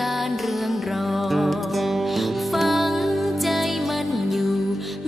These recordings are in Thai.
การเรื่องรอ ฟังใจมันอยู่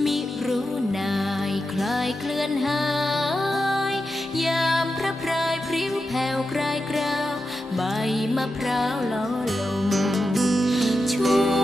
มิรู้นายคลายเคลื่อนหาย ยามพระพรายพริ้มแผ่วกลายกล้าว ใบมะพร้าวล้อลม ช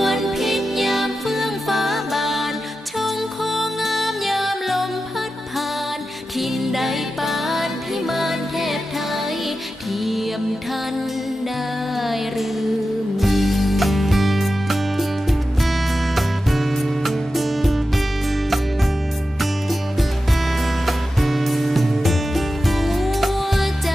วนพิษยามเฟื่องฟ้าบานชงโคงามยามลมพัดผ่าน ทินใดปานพิมานเทพไทย เทียมทัน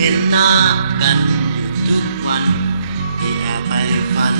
เห็นหน้ากันอยู่ทุกวันที่แอบไปฝัน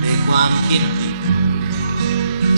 ในความคิดถึง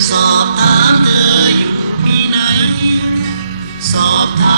สอบถามเธออยู่ที่ไหน สอบถาม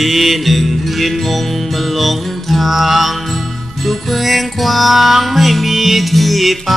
ปีหนึ่งยืนงงมันหลงทางอยู่เคว้งคว้างไม่มีที่ไป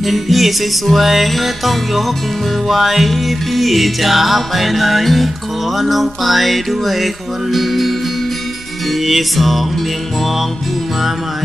เห็นพี่สวยๆ ต้องยกมือไหว้ พี่จะไปไหน ขอน้องไปด้วยคนปีสองเมียงมองผู้มาใหม่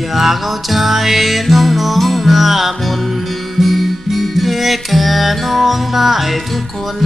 อยากเอาใจน้องๆหน้ามนเทแค่น้องได้ทุกคน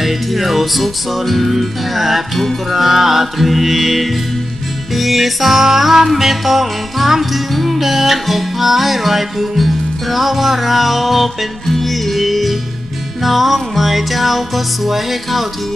ไปเที่ยวสุขสนแทบทุกราตรีปีสามไม่ต้องถามถึงเดินอกพายไรพึง เพราะว่าเราเป็นพี่ น้องใหม่เจ้าก็สวยให้เข้าที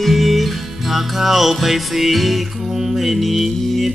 หากเข้าไปสีคงไม่หนี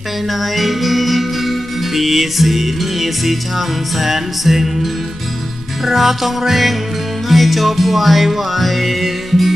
ไปไหน ปีสี่นี่สิช่างแสนเซ็ง เราต้องเร่งให้จบไวๆ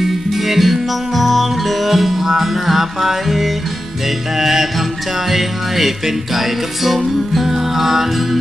ห็นน้องๆเดินผ่านหน้าไป ได้แต่ทำใจให้เป็นไก่กับสมพันธ์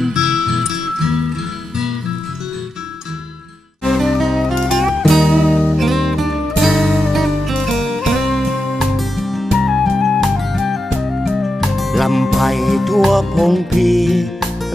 ลำไผ่ทั่วพงพี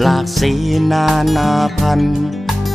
หลากสีนานาพัน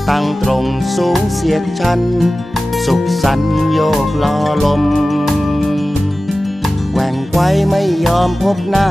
ตั้งตรงสูงเสียดชัน สุขสันโยกล้อลม แหว่งไว้ไม่ยอมพบหน้า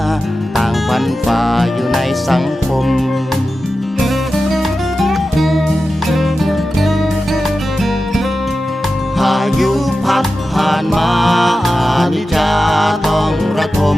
ต่างฟันฝ่าอยู่ในสังคมพายุพัดผ่านมาอานิจจาต้องระทม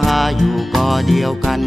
พาอยู่ก็เดียวกัน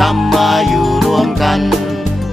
นำมาอยู่รวมกัน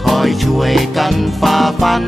คอยช่วยกันฝ่าฟัน